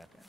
Yeah.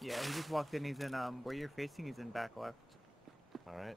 Yeah, he just walked in. He's in um where you're facing. He's in back left. All right.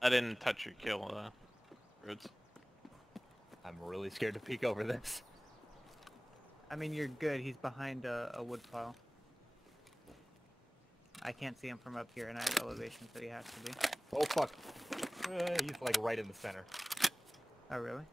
I didn't touch your kill, uh, Rhodes. I'm really scared to peek over this. I mean, you're good. He's behind a, a wood pile. I can't see him from up here, and I have elevations that he has to be. Oh fuck. Uh, he's like right in the center. Oh, really?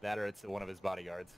That or it's one of his bodyguards.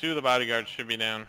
Two of the bodyguards should be down.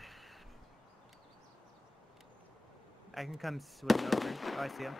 I can come swing over. Oh, I see him.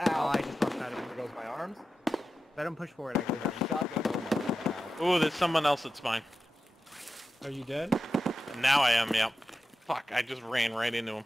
Oh, Ow! I just walked out of him. There goes my arms. Let him push forward. I can grab. Shotgun. Oh. Ooh, there's someone else that's mine. Are you dead? Now I am, yep. Fuck, I just ran right into him.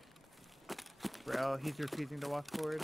Bro, he's refusing to walk forward.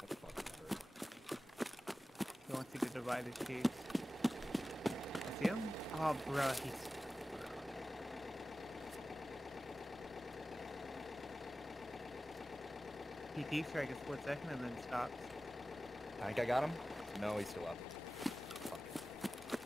That's fucking hurt. He wants you to divide his cheeks. I see him? Oh, bro, he's... He peeks for like a split second and then stops. I think I got him. No, he's still up.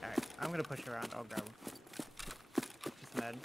Alright, I'm gonna push around. I'll grab him. Just med.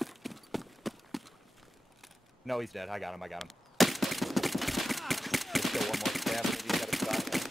No, he's dead. I got him. I got him. Ah, There's still one more stab. and He's got a shotgun.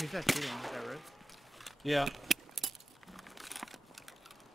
Who's that shooting? Is that Rose? Yeah.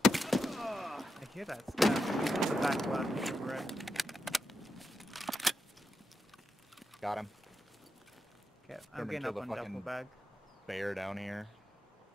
I hear that stab. He's on the back left, to the right. Got him. Okay, I'm German getting up on duffel fucking- bag. Bear down here.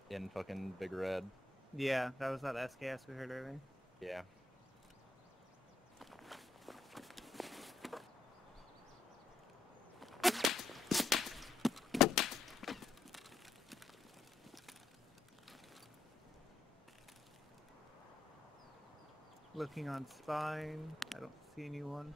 In fucking Big Red. Yeah, that was that SKS we heard earlier. Yeah. Looking on spine. I don't see anyone.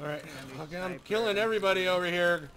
All right. Enemy Fucking, I'm killing everybody over here.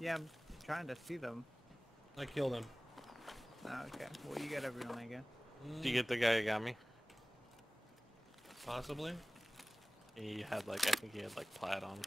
Yeah, I'm trying to see them. I killed him. Oh, okay. Well, you got everyone, I guess. Mm. Did you get the guy who got me? Possibly. He had like, I think he had like plaid on.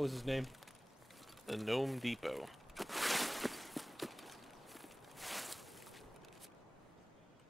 What was his name? The Gnome Depot.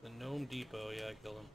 The Gnome Depot. Yeah, I killed him.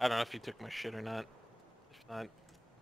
I don't know if he took my shit or not. If not,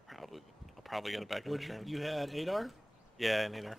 probably, I'll probably get it back in the you, you had Adar? Yeah, need her.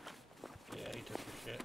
Yeah, he took your shit.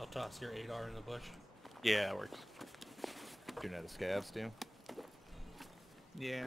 I'll toss your Adar in the bush. Yeah, it works. Shooting at the scavs too. Yeah.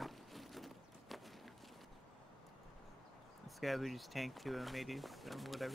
The scav who just tanked to a mateys, so whatever.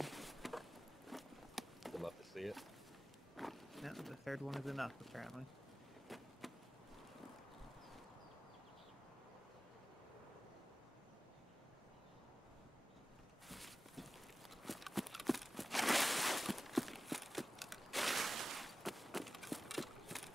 Would love to see it. No, the third one is enough, apparently.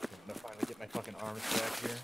I'm gonna finally get my fucking arms back here.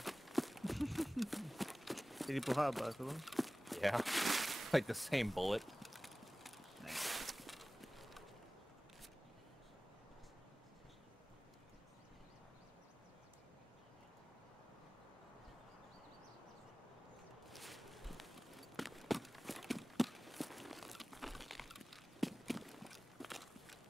Did he blow out both of them? Yeah. like the same bullet. Nice.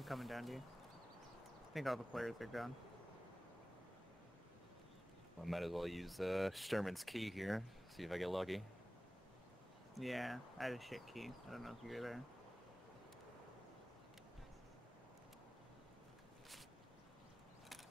I'm coming down to you. I think all the players are gone. I might as well use uh, Shturman's key here. See if I get lucky. Yeah, I had a shit key. I don't know if you're there.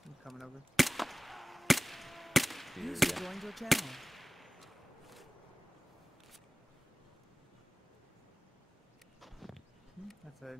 I'm coming over. Here, User yeah. joined your channel. That's a.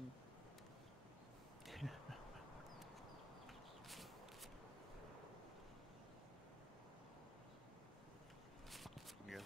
Good.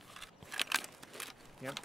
Yep.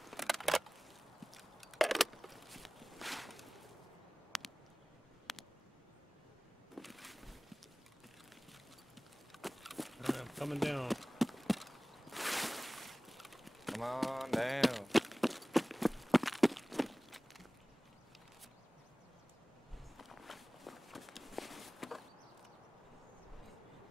Alright, I'm coming down. Come on down.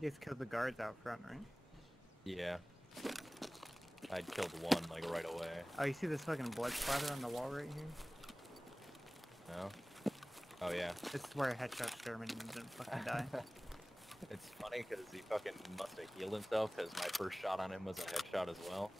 You guys killed the guards out front, right? Yeah. I'd killed one like right away. Oh, you see this fucking blood splatter on the wall right here? No. Oh yeah. This is where I headshot Shturman and didn't fucking die. It's funny because he fucking must have healed himself because my first shot on him was a headshot as well.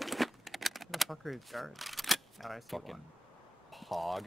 Who the fuck are his guards? Oh, I see Fucking one. hog.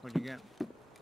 What'd you get?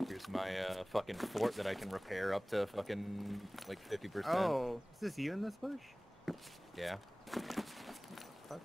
Here's my uh, fucking fort that I can repair up to fucking like 50%. Oh, is this you in this bush? Yeah. Fuck.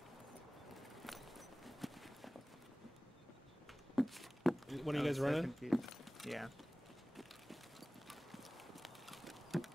When are you guys running? confused. Yeah.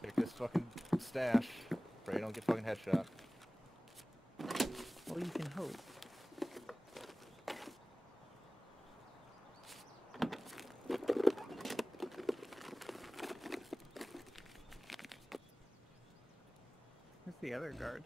Pick this fucking stash. Pray I don't get fucking headshot. Well, you can hope. Where's the other guard?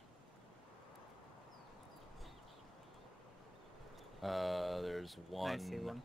Uh, there's one. I see one.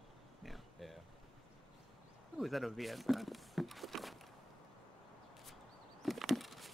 Yeah. Yeah. Ooh, is that a VSS?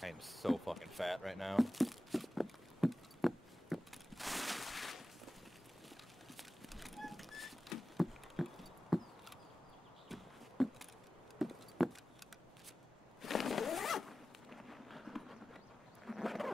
I am so fucking fat right now.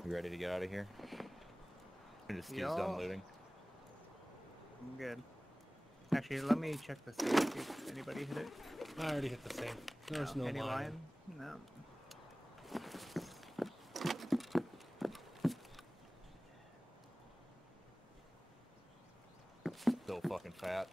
You ready to get out of here? Or just Steve's done looting. I'm good. Actually, let me check the see if anybody hit it. I already hit the same. There's no, Any lion. lion? No. Still fucking fat.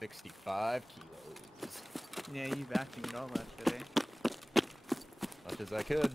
65 kilos. Yeah, you vacuumed all that shit, eh? Much as I could.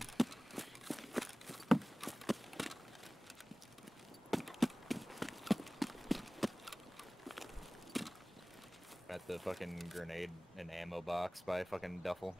The fucking grenade and ammo box by fucking duffel.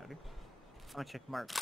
Howdy. I'm gonna check marked.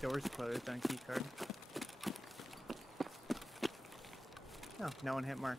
Door's closed on keycard. Oh, no one hit mark.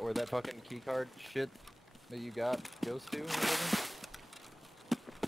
That where that fucking keycard shit that you got goes to or whatever?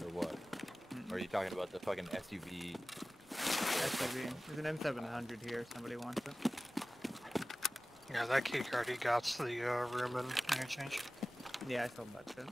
Or what? Or are you talking about the fucking SUV? SUV. There's an M700 here. Somebody wants it. Yeah, that key card he got's the uh, room and interchange. Yeah, I sold that shit.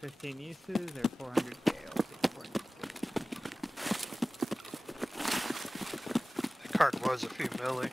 15 uses or 400k. I'll take 400k. The card was a few milli.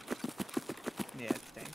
Yeah, it's staying.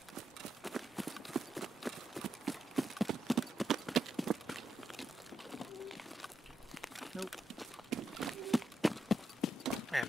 Nope.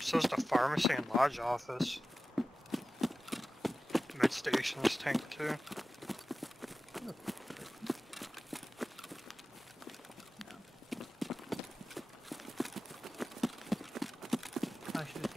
So is the pharmacy and lodge office. Mid station's tank too. I should.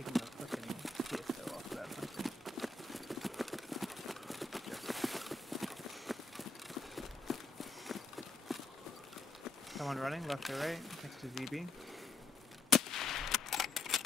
Someone running left or right next to ZB.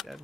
Dead.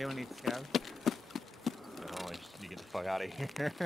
Anyone need scavs? No, I just need to get the fuck out of here.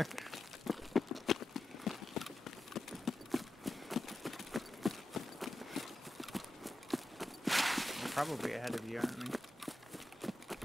We're probably ahead of you, aren't we?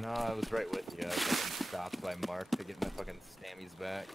no, I was right with you. I fucking stopped by Mark to get my fucking stammies back.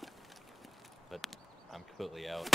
But I'm completely out.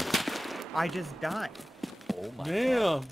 I just died. Oh my god. Damn.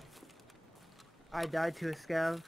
I died to a scav.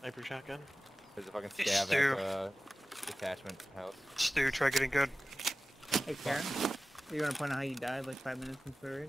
Sniper shotgun. There's a fucking Hey, scav Stu. at the detachment house. Stu, try getting good. Hey Karen, you want to point out how you died like five minutes into the raid?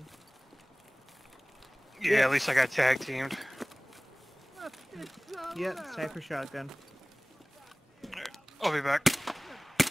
Yeah, at least I got tag teamed. Yep, sniper shotgun. I'll be back.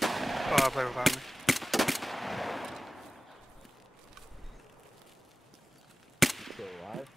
Oh, I play without me. Still alive?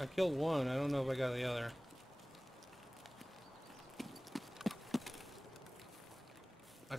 I killed one. I don't know if I got the other.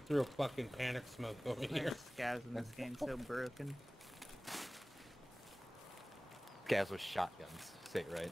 I threw a fucking panic smoke over Like, here. Scavs in this game so broken. Scavs with shotguns. Say it right.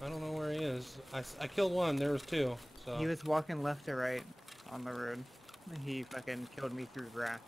I don't know where he is. I, I killed one. There was two. So He was walking left to right on the road. He fucking killed me through grass.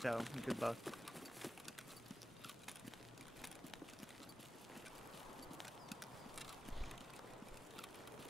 So, good luck.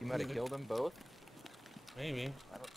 You might have killed them both? maybe. I don't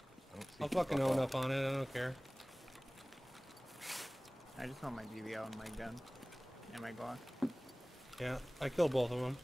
see I'll fucking fuck own up on it. I don't care. I just want my DVL and my gun. And my Glock. Yeah, I killed both of them.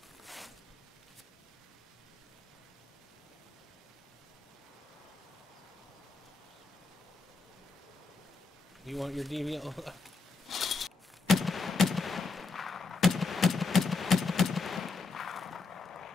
You want your DVL?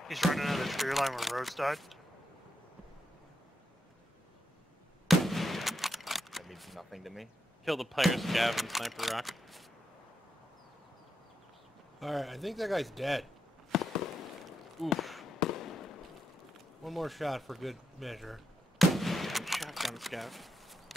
He's running into the tree line where Rhodes died. That means nothing to me. Kill the player scav and sniper rock. Alright, I think that guy's dead. Oof. One more shot for good measure. Shotgun scav.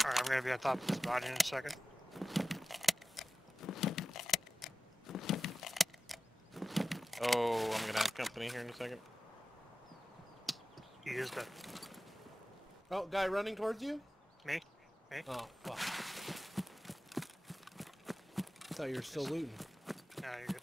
Alright, I'm gonna be on top of his body in a second. Oh, I'm gonna have company here in a second. He is dead. Oh, guy running towards you? Me? Me? Oh, fuck. I thought you were still looting. Yeah, you're good.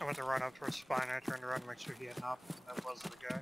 I went to run up towards spine, I turned around to make sure he had not. That was the guy.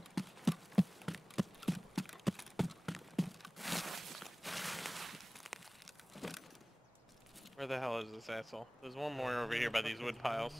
Where the hell is this asshole? There's one more over here by these wood piles.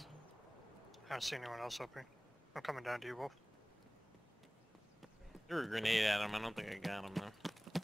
I don't see anyone else up here. I'm coming down to you, Wolf. Threw a grenade at him. I don't think I got him though.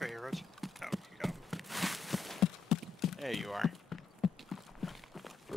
Right here, Rhodes. Oh, you got him. There you are. I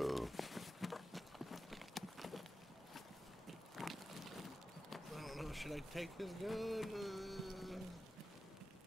don't know, should I take his gun? Uh...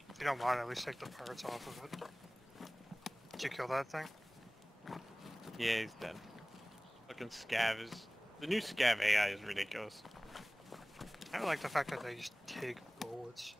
If you don't mind, at least take the parts off of it. Did you kill that thing? Yeah, he's dead. Fucking scav is. The new scav AI is ridiculous. I don't like the fact that they just take bullets.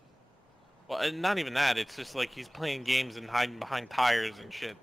Well, and not even that. It's just like he's playing games and hiding behind tires and shit.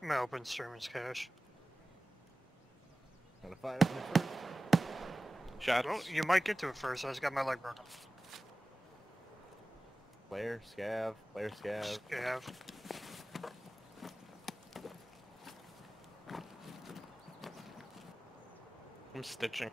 I'm gonna open Shturman's cache. Wanna fire from the first? Shots. Well, you might get to it first. I just got my leg broken. Player, scav, player, scav. You have. I'm stitching.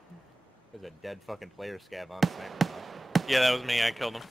There's a dead fucking player scav on sniper. Rock. Yeah, that was me. I killed him.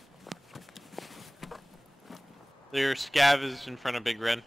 Their scav is in front of Big Red.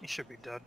He should be dead.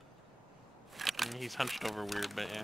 And he's hunched over weird, but yeah.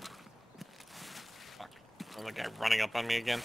Fuck. Another guy running up on me again.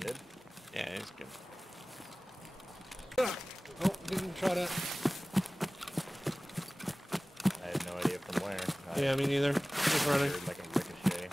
Dead? Yeah, he's good. Oh, didn't try to... I have no idea from where. I Yeah, me neither. Just running. heard like a ricochet.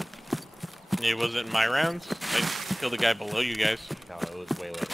It wasn't my rounds. I killed the guy below you guys. No, it was way later.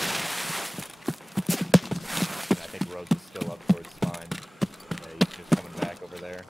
And I think Rhodes is still up towards spine. Yeah, he's just coming back over there.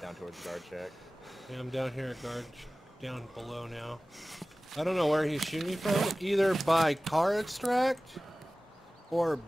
Down towards guard shack. Yeah, I'm down here at guard, down below now. I don't know where he's shooting me from. Either by car extract, or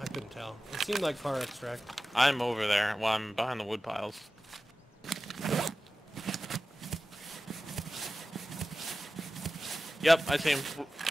I couldn't tell. It seemed like car extract. I'm over there. Well, I'm behind the wood piles. Yep, I see him.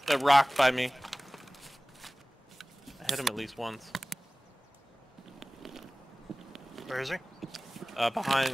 The rock by me. I hit him at least once. Where is he? Uh, behind,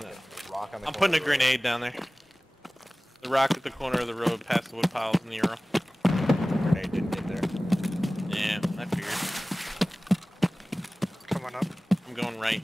rock on the I'm putting a of road? grenade down there. The rock at the corner of the road past the wood piles in the Euro. Grenade didn't get there. Yeah, I figured. Coming up. I'm right.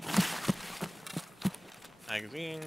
Magazine.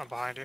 I'm behind you.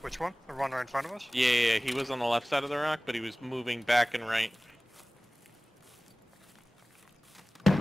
Which one? The one right in front of us? Yeah, yeah, yeah, he was on the left side of the rock, but he was moving back and right. That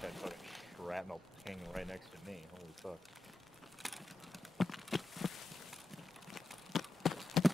fucking shrapnel hanging right next to me. Holy fuck.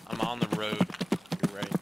I'm on the road. You're right.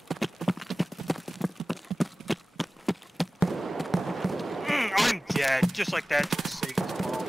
Mm, I'm. Just like that. Just sake as well.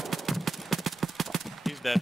He's dead.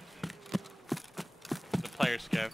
The player scav.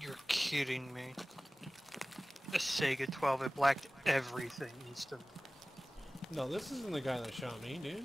You're kidding me. The Saiga 12, it blacked everything instantly. No, this isn't the guy that shot me, dude.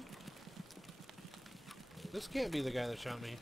This can't be the guy that shot me.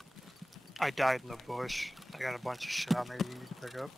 I died in the bush. I got a bunch of shit on me you need to pick up.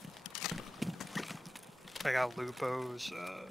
I got Lupo's uh,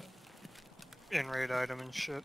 in-raid item and shit.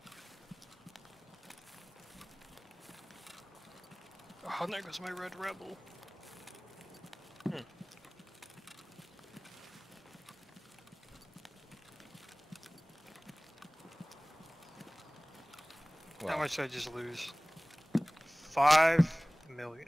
Oh, and there goes my red rebel. Hmm. How Well, much did I just lose? Five million.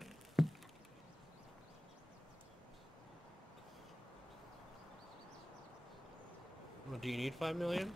Well, do you need five million?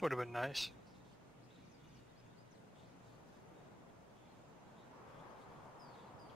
Would have been nice.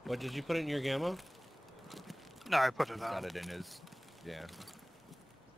What did you put it in your gamma? No, I put it he's on. got it in his... Yeah.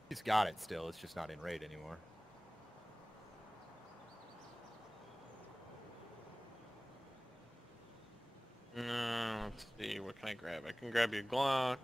He's got it still, it's just not in raid anymore. Uh, let's see, what can I grab? I can grab your Glock.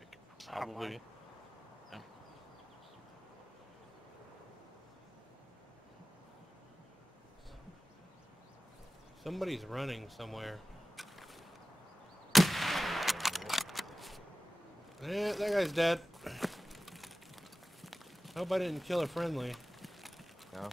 I can probably... mine. Somebody's running somewhere. Eh, that guy's dead. I Hope I didn't kill a friendly. No?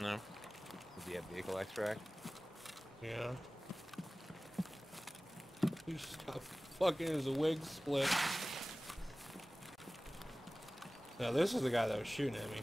No. Does he have vehicle extract? Yeah. Who stop fucking his wig split? Now this is the guy that was shooting at me.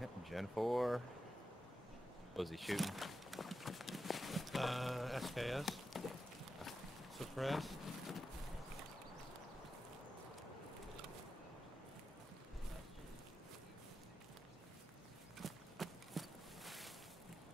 Yep, Gen 4. What was he shooting? Uh, SKS. Suppressed.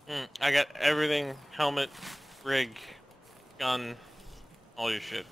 Mm, I got everything, helmet, rig, gun, all your shit.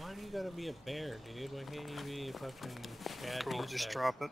Why do you gotta be a bear, dude? Why can't you be a fucking cat? Cool, insect? just drop it.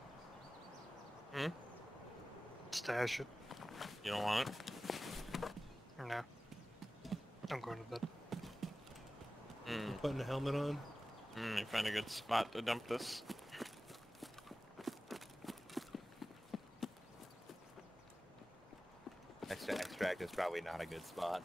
Hmm? Stash it. You don't want it? No. I'm going to bed. Mm, Putting a helmet on. mm, let me find a good spot to dump this. Extra extract is probably not a good spot.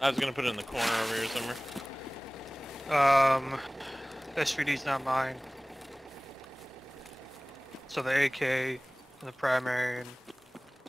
I was gonna put it in the corner over here somewhere. Um, SVD's not mine. So the AK and the primary and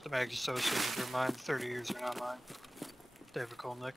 the mags associated are mine. 30 years are not mine. David Kolnick.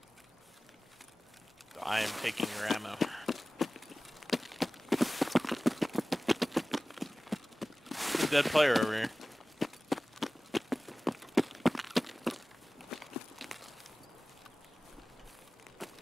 So I am taking your ammo. There's a dead player over here.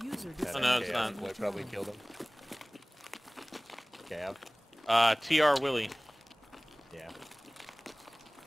User That Oh, no, it's not. boy probably killed him. Cav? Uh, TR Willie. Yeah.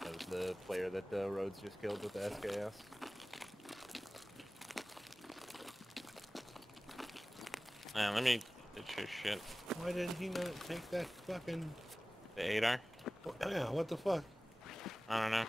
That was the player that uh, Rhodes just killed with the SKS. Man, let me ditch your shit. Why didn't he not take that fucking? The ADAR? Yeah, what the fuck? I don't know.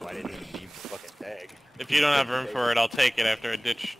Why didn't he leave the fucking tag? If you don't have room for it, I'll take it after I ditch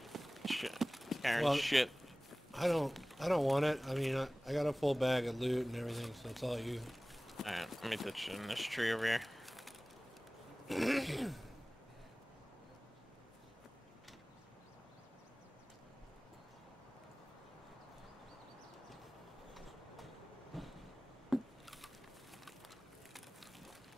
shit. Karen's Well- shit. I don't. I don't want it. I mean, I, I got a full bag of loot and everything, so it's all you. Alright, let me ditch it in this tree over here.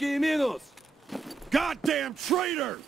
menos! Goddamn traitor!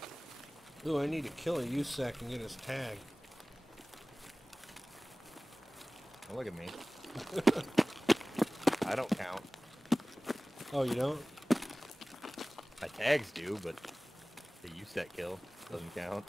Ooh, I need to kill a USEC and get his tag. Don't look at me. I don't count. Oh, you don't? My tags do, but the USEC kill doesn't count.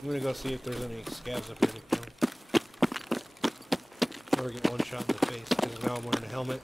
I'm gonna go see if there's any scavs up here to kill. Or get one shot in the face, because now I'm wearing a helmet.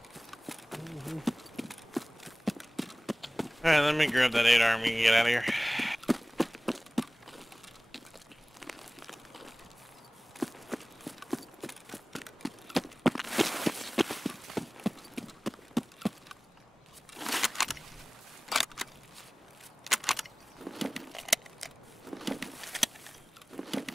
Alright, let me grab that ADAR. We can get out of here.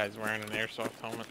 Guy's wearing an airsoft helmet.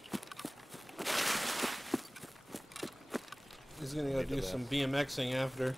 He's gonna go do some BMXing after.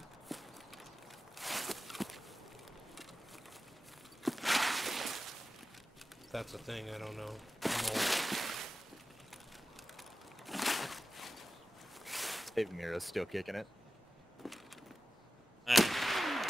If That's a thing, I don't know. I'm old. Dave Mirra's still kicking it. Alright.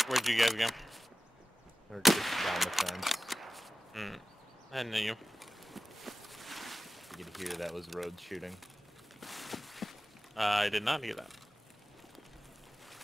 Where'd you guys go? Or just down the fence. Hmm. I knew you. Hear that was road shooting. Uh, I did not hear that.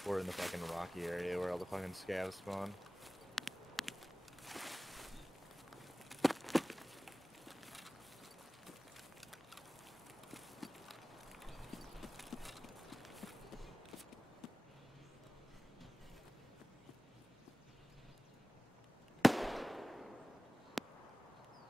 We're in the fucking rocky area where all the fucking scavs spawn.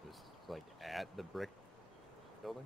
Just like at the brick building.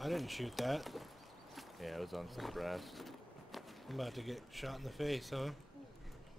I didn't shoot that. Yeah, it was unsuppressed. I'm about to get shot in the face, huh? Is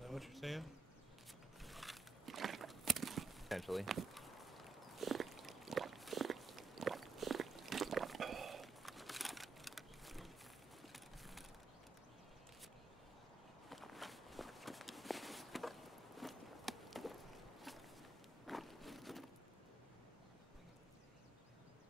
that what you're saying? Potentially.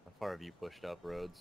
How far have you pushed up Rhodes?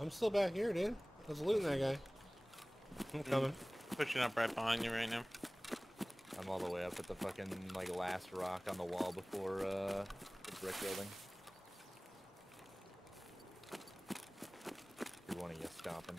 I'm still back here, dude. I was looting that guy. I'm coming. Pushing up right behind you right now. I'm all the way up at the fucking like last rock on the wall before uh, the brick building. You're one of you stomping.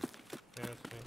Yeah, that's me.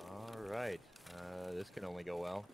All right, uh, this can only go well.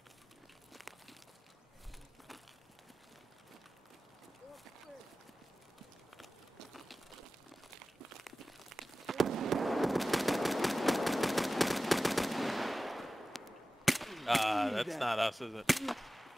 Uh, that's not us, is it?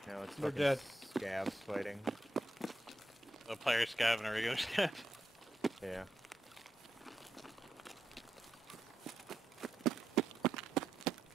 No, it's We're fucking dead. scavs fighting. A player scav and a regular scav. Yeah.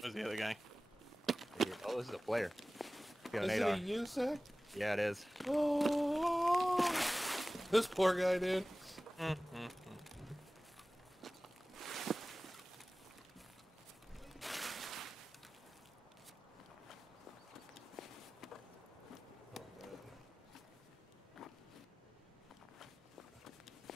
Where's the other guy? Oh, this is a player. Got Is it ADAR. a USEC? Yeah, it is. Oh, this poor guy, dude. Mm-hmm.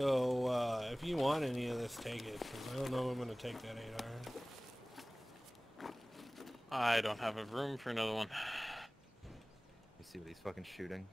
So, uh, if you want any of this, take it. Cause I don't know if I'm gonna take that 8 iron. I don't have a room for another one. You see what he's fucking shooting?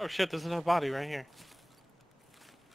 Oh shit, there's another body right here.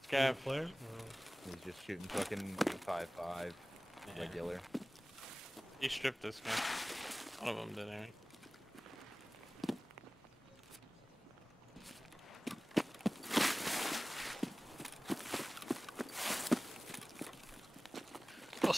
Scav. player? No. He's just shooting fucking 5-5 Yeah. regular. He stripped this guy. One of them did, Eric.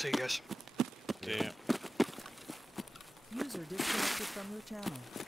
See you guys. Yeah. User disconnected from your channel.